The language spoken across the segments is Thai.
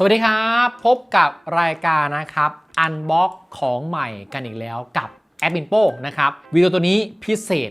สวัสดีครับ พบกับรายการนะครับอันบ็อกของใหม่กันอีกแล้วกับแอปอินโป้นะครับวิดีโอตัวนี้พิเศษ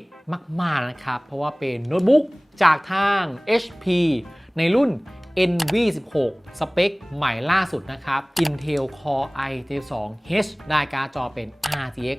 มาก ๆ นะครับ เพราะว่าเป็นโน้ตบุ๊กจากทาง HP ในรุ่น NV16 สเปคใหม่ล่าสุดนะครับ Intel Core i32H ได้การ์ดจอเป็น RTX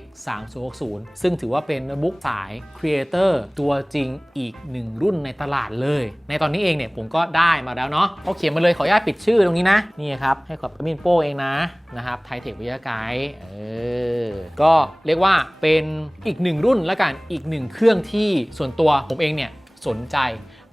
3060 ซึ่งถือว่าเป็นโน้ตบุ๊กสาย Creator ตัวจริงอีกหนึ่งรุ่นในตลาดเลย ในตอนนี้เองเนี่ยผมก็ได้มาแล้วเนาะเขาเขียนมาเลยขออนุญาตปิดชื่อตรงนี้นะ นี่ครับ ให้กับมินโป้เองนะนะครับไทเทควิทยาไกด์เออ ก็เรียกว่าเป็นอีกหนึ่งรุ่นและกันอีกหนึ่งเครื่องที่ส่วนตัวผมเองเนี่ยสนใจ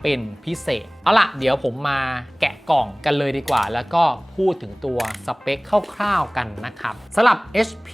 เป็นพิเศษ เอาละเดี๋ยวผมมาแกะกล่องกันเลยดีกว่า แล้วก็พูดถึงตัวสเปคคร่าวๆกันนะครับสำหรับ HP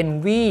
Envy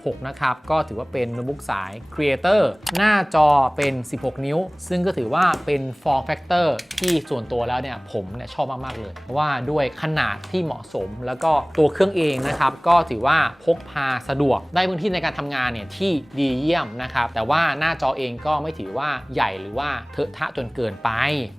16 นะครับ ก็ถือว่าเป็นโน้ตบุ๊กสาย Creator หน้าจอเป็น 16 นิ้ว ซึ่งก็ถือว่าเป็น form factor ที่ส่วนตัวแล้วเนี่ยผมเนี่ยชอบมาก ๆ เลย เพราะว่าด้วยขนาดที่เหมาะสมแล้วก็ตัวเครื่องเองนะครับ ก็ถือว่าพกพาสะดวกได้พื้นที่ในการทำงานเนี่ยที่ดีเยี่ยมนะครับ แต่ว่าหน้าจอเองก็ไม่ถือว่าใหญ่หรือว่าเถอะทะจนเกินไป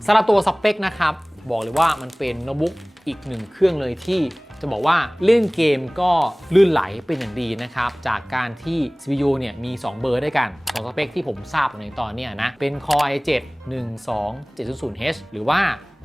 สำหรับตัวสเปคนะครับบอกเลยว่ามันเป็นโน้ตบุ๊กอีกหนึ่งเครื่องเลยที่ จะบอกว่าเล่นเกมก็ลื่นไหลเป็นอย่างดีนะครับ จากการที่ CPU เนี่ยมี 2 เบอร์ด้วยกันสองสเปคที่ผมทราบในตอนนี้นะ เป็น Core i7 12700H หรือว่า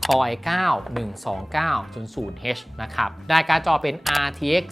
Core i9 12900H นะครับ ได้การ์ดจอเป็น RTX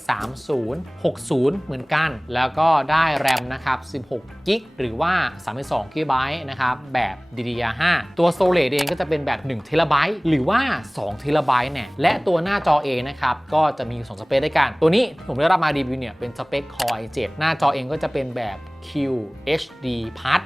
3060 เหมือนกัน แล้วก็ได้แรมนะครับ 16กิกหรือว่า 32กิกไบต์นะครับ แบบ DDR5 ตัว Storage เองก็จะเป็นแบบ1เทราไบต์หรือว่า2เทราไบต์เนี่ย และตัวหน้าจอเองนะครับ ก็จะมี2สเปคด้วยกัน ตัวนี้ผมได้รับมารีวิวเนี่ย เป็นสเปค Core i7 หน้าจอเองก็จะเป็นแบบ QHD Plus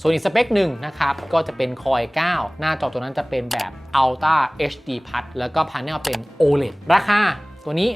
ส่วนอีกสเปคหนึ่งนะครับ ก็จะเป็นคอย 9 หน้าจอตัวนั้นจะเป็นแบบ Ultra HD Plus แล้วก็พาเนลเป็น OLED ราคาตัวนี้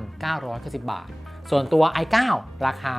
69,990 บาท ส่วนตัว i9 ราคา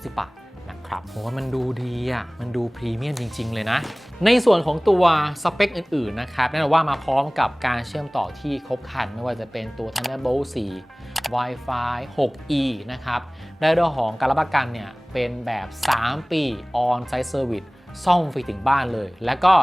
89,990 บาท นะครับโหมันดูดีอะ มันดูพรีเมียมจริง ๆ เลยนะ ในส่วนของตัวสเปคอื่น ๆ นะครับแน่นอนว่ามาพร้อมกับการเชื่อมต่อที่ครบครัน ไม่ว่าจะเป็นตัว Thunderbolt 4 Wi-Fi 6E นะครับ ได้เรื่องของการรับประกันเนี่ย เป็นแบบ 3 ปี on-site service ซ่อมฟรีถึงบ้านเลย แล้วก็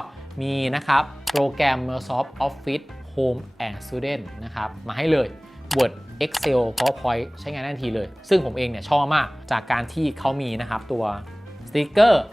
มีนะครับโปรแกรม Microsoft Office Home and Student นะครับ มาให้เลย Word Excel PowerPoint ใช้งานได้ทันทีเลย ซึ่งผมเองเนี่ยชอบมากจากการที่เขามีนะครับตัวสติกเกอร์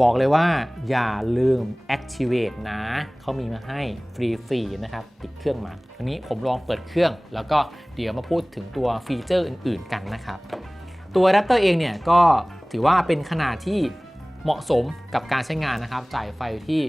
บอกเลยว่าอย่าลืม activate นะ เขามีมาให้ฟรีๆนะครับ ติดเครื่องมาอันนี้ผมลองเปิดเครื่อง แล้วก็เดี๋ยวมาพูดถึงตัวฟีเจอร์อื่นๆกันนะครับ ตัวอะแดปเตอร์เองเนี่ยก็ถือว่าเป็นขนาดที่เหมาะสมกับการใช้งานนะครับ จ่ายไฟที่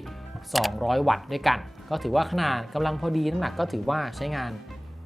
200 วัตต์ด้วยกัน ก็ถือว่าขนาดกำลังพอดีน้ำหนักก็ถือว่าใช้งาน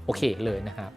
โอเคเลยนะครับ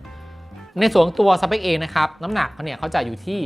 ในส่วนตัวสเปคเองนะครับ น้ำหนักเขาเนี่ยเขาจะอยู่ที่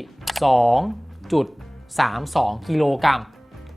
2.32 กิโลกรัม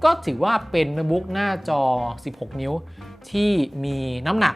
ก็ถือว่าเป็นโน้ตบุ๊กหน้าจอ 16 นิ้ว ที่มีน้ำหนัก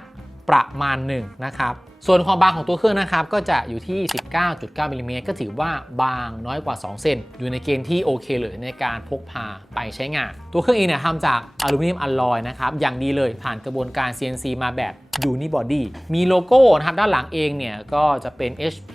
ประมาณหนึ่งนะครับ ส่วนความบางของตัวเครื่องนะครับ ก็จะอยู่ที่ 19.9มิลลิเมตรก็ถือว่าบางน้อยกว่า 2 เซนอยู่ในเกณฑ์ที่โอเคเลยในการพกพาไปใช้งาน ตัวเครื่องเองเนี่ยทำจากอลูมิเนียมอลลอยนะครับอย่างดีเลยผ่านกระบวนการ CNC มาแบบ Unibody มีโลโก้นะครับด้านหลังเองเนี่ยก็จะเป็น HP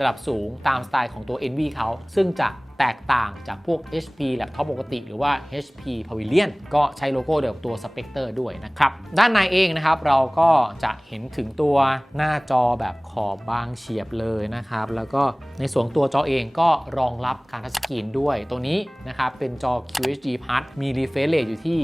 ระดับสูงตามสไตล์ของตัว NV เขาซึ่งจะ แตกต่างจากพวก HP แล็ปท็อปปกติ หรือว่า HP Pavilion ก็ใช้โลโก้เดียวกับตัว Spectre ด้วยนะครับ ด้านในเองนะครับเราก็จะเห็นถึงตัวหน้าจอแบบขอบบางเฉียบเลยนะครับ แล้วก็ในส่วนตัวจอเองก็รองรับการทัชสกรีนด้วยตัวนี้นะครับเป็นจอ QHD Plus มี refresh rate อยู่ที่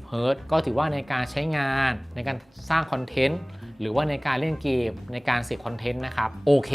120 Hz ก็ถือว่าในการใช้งานในการสร้างคอนเทนต์ หรือว่าในการเล่นเกมในการเสพคอนเทนต์นะครับโอเค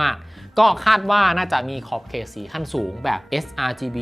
มาก ๆ ก็คาดว่าน่าจะมีขอบเขตสีขั้นสูงแบบ sRGB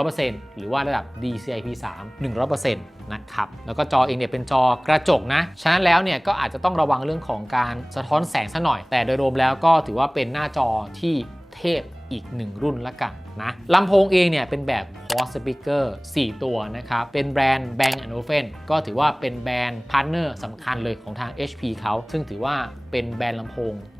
100%หรือว่าระดับ DCI-P3 100%นะครับแล้วก็จอเองเนี่ยเป็นจอกระจกนะ ฉะนั้นแล้วเนี่ยก็อาจจะต้องระวังเรื่องของการสะท้อนแสงซะหน่อย แต่โดยรวมแล้วก็ถือว่าเป็นหน้าจอที่เทพอีกหนึ่งรุ่นละกันนะลำโพงเองเนี่ยเป็นแบบ Quad Speaker 4 ตัวนะครับ เป็นแบรนด์ Bang Olufsen ก็ถือว่าเป็นแบรนด์พาร์ทเนอร์สำคัญเลยของทาง HP เขาซึ่งถือว่าเป็นแบรนด์ลำโพง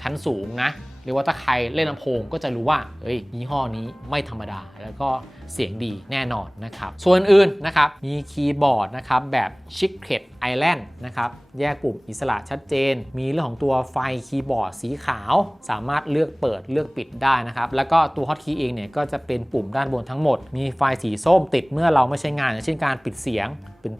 ชั้นสูงนะเรียกว่าถ้าใครเล่นลำโพงก็จะรู้ว่า เอ้ยยี่ห้อนี้ไม่ธรรมดา แล้วก็เสียงดีแน่นอนนะครับ ส่วนอื่นนะครับ มีคีย์บอร์ดนะครับแบบชิคเ e ต Island นะครับแยกปุ่มอิสระชัดเจน มีเรื่องของตัวไฟคีย์บอร์ดสีขาว สามารถเลือกเปิดเลือกปิดได้นะครับแล้วก็ตัวฮอตคีย์เองเนี่ยก็จะเป็นปุ่มด้านบนทั้งหมด มีไฟสีส้มติดเมื่อเราไม่ใช้งานเช่นการปิดเสียงเป็น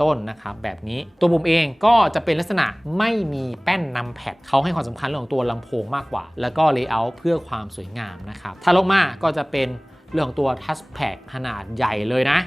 ต้นนะครับแบบนี้ตัวปุ่มเองก็จะเป็นลักษณะไม่มีแป้นนำแพดเขาให้ความสำคัญเรื่องของตัวลำโพงมากกว่า แล้วก็เลเยอร์เพื่อความสวยงามนะครับถ้าลงมาก็จะเป็นเรื่องของตัวทัชแพดขนาดใหญ่เลยนะ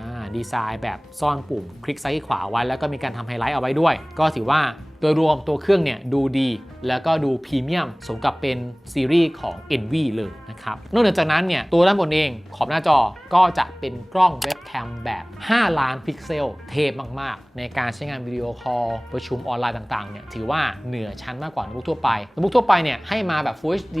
ดีไซน์แบบซ่อนปุ่ม คลิกซ้ายขวาไว้ แล้วก็มีการทำไฮไลท์เอาไว้ด้วย ก็ถือว่าโดยรวมตัวเครื่องเนี่ยดูดี แล้วก็ดูพรีเมียมสมกับเป็นซีรีส์ของ NV เลยนะครับ นอกจากนั้นเนี่ยตัวด้านบนเองขอบหน้าจอก็จะเป็นกล้องเว็บ แคมแบบ 5 ล้านพิกเซล เทพมาก ๆ ในการใช้งานวิดีโอคอลประชุมออนไลน์ต่าง ๆ เนี่ย ถือว่าเหนือชั้นมากกว่าโน้ตบุ๊กทั่วไป โน้ตบุ๊กทั่วไปเนี่ย ให้มาแบบ Full HD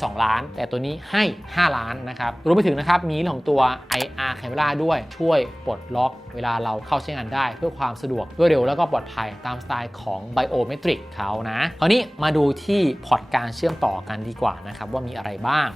2 ล้าน แต่ตัวนี้ให้ 5 ล้านนะครับ รวมไปถึงนะครับ มีของตัว IR Camera ด้วย ช่วยปลดล็อกเวลาเราเข้าใช้งานได้ เพื่อความสะดวกรวดเร็วแล้วก็ปลอดภัยตามสไตล์ของ Biometric เขานะ คราวนี้มาดูที่พอร์ตการเชื่อมต่อกันดีกว่านะครับว่ามีอะไรบ้าง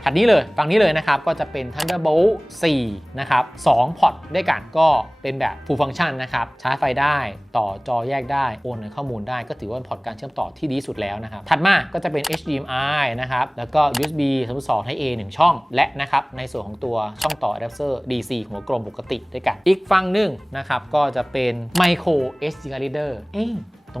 ถัดนี้เลยฝั่งนี้เลยนะครับ ก็จะเป็น Thunderbolt 4 นะครับ2พอร์ตด้วยกันก็เป็นแบบ full function นะครับชาร์จไฟได้ต่อจอแยกได้โอนข้อมูลได้ก็ถือว่าเป็นพอร์ตการเชื่อมต่อที่ดีสุดแล้วนะครับถัดมาก็จะเป็น HDMI นะครับแล้วก็ USB 3.2ให้ A 1 ช่อง และนะครับในส่วนของตัวช่องต่อ adapter DC หัวกลมปกติด้วยกัน อีกฝั่งหนึ่งนะครับก็จะเป็น Micro SD card reader เอ๊ะ ตร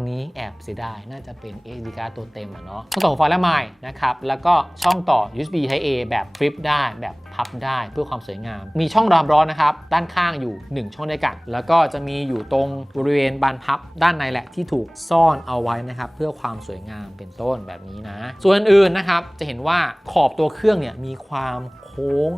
งนี้แอบเสียดายน่าจะเป็น SD card ตัวเต็มอะเนาะช่องต่อไฟและไมค์นะครับ แล้วก็ช่องต่อ USB Type A แบบฟลิปได้แบบพับได้เพื่อความสวยงาม มีช่องรามร้อนนะครับ ด้านข้างอยู่ 1 ช่องด้วยกัน แล้วก็จะมีอยู่ตรงบริเวณบานพับด้านในแหละที่ถูกซ่อนเอาไว้นะครับ เพื่อความสวยงามเป็นต้นแบบนี้นะ ส่วนอื่นนะครับจะเห็นว่าขอบตัวเครื่องเนี่ยมีความโค้ง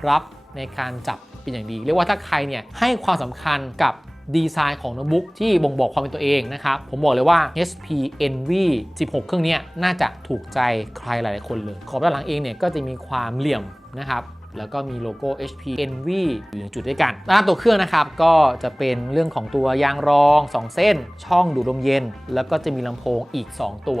รับในการจับเป็นอย่างดี เรียกว่าถ้าใครเนี่ยให้ความสำคัญกับ ดีไซน์ของโน้ตบุ๊กที่บ่งบอกความเป็นตัวเองนะครับ ผมบอกเลยว่า HP Envy 16 เครื่องนี้น่าจะถูกใจใครหลายๆคนเลย ขอบด้านหลังเองเนี่ยก็จะมีความเหลี่ยม นะครับแล้วก็มีโลโก้ HP Envy อยู่ในจุดด้วยกันด้านตัวเครื่องนะครับ ก็จะเป็นเรื่องของตัวยางรอง 2 เส้น ช่องดูดลมเย็น แล้วก็จะมีลำโพงอีก 2 ตัว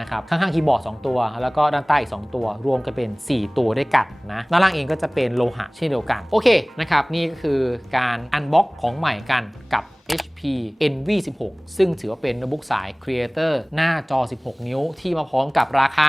นะครับ ข้างๆคีย์บอร์ด 2 ตัว แล้วก็ด้านใต้อีก 2 ตัว รวมกันเป็น 4 ตัวด้วยกันนะด้านล่างเองก็จะเป็นโลหะเช่นเดียวกัน โอเคนะครับ นี่ก็คือการอันบ็อกของใหม่กันกับ HP Envy 16 ซึ่งถือว่าเป็นโน้ตบุ๊กสาย Creator หน้าจอ 16 นิ้ว ที่มาพร้อมกับราคา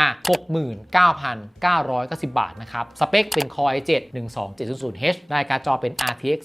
69,990 บาทนะครับ สเปคเป็น Core i7 12700H ได้การ์ดจอเป็น RTX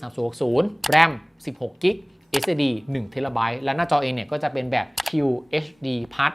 3060 RAM 16 GB SSD 1 t b และหน้าจอเองเนี่ยก็จะเป็นแบบ QHD Plus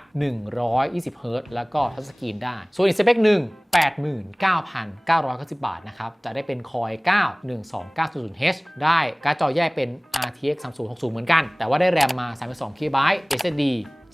120 Hz แล้วก็ทัชสกรีนได้ ส่วนอีกสเปคหนึ่ง89,990 บาทนะครับ จะได้เป็น Core i9 12900H ได้การ์ดจอแยกเป็น RTX 3060 เหมือนกัน แต่ว่าได้แรมมา 32 GB SSD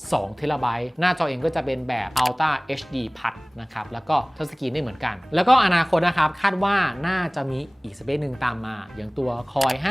2เทราไบต์หน้าจอเองก็จะเป็นแบบ Ultra HD Plus นะครับ แล้วก็ทัชสกรีนได้เหมือนกัน แล้วก็อนาคตนะครับ คาดว่าน่าจะมีอีกสเปคหนึ่งตามมา อย่างตัว Core i5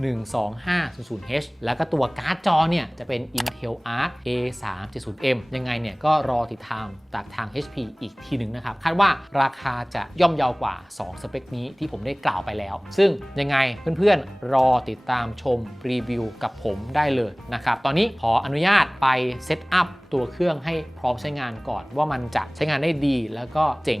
12500H แล้วก็ตัวการ์ดจอเนี่ยจะเป็น Intel Arc A370M ยังไงเนี่ยก็รอติดตามจากทาง HP อีกทีหนึ่งนะครับ คาดว่าราคาจะย่อมเยาวกว่า 2 สเปคนี้ที่ผมได้กล่าวไปแล้ว ซึ่งยังไงเพื่อนๆ รอติดตามชมรีวิวกับผมได้เลยนะครับ ตอนนี้ขออนุญาตไปเซตอัพ ตัวเครื่องให้พร้อมใช้งานก่อน ว่ามันจะใช้งานได้ดี แล้วก็เจ๋ง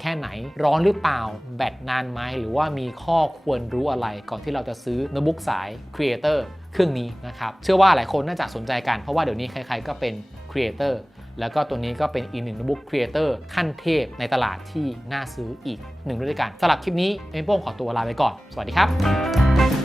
แค่ไหน ร้อนหรือเปล่า แบตนานไหมหรือว่ามีข้อควรรู้อะไร ก่อนที่เราจะซื้อโน้ตบุ๊กสาย Creator เครื่องนี้นะครับ เชื่อว่าหลายคนน่าจะสนใจกัน เพราะว่าเดี๋ยวนี้ใครๆก็เป็น Creator แล้วก็ตัวนี้ก็เป็นอีกหนึ่งโน้ตบุ๊กครีเอเตอร์ขั้นเทพในตลาดที่น่าซื้ออีกหนึ่งด้วยกันสำหรับคลิปนี้เอ็มโป้งขอตัวลาไปก่อน สวัสดีครับ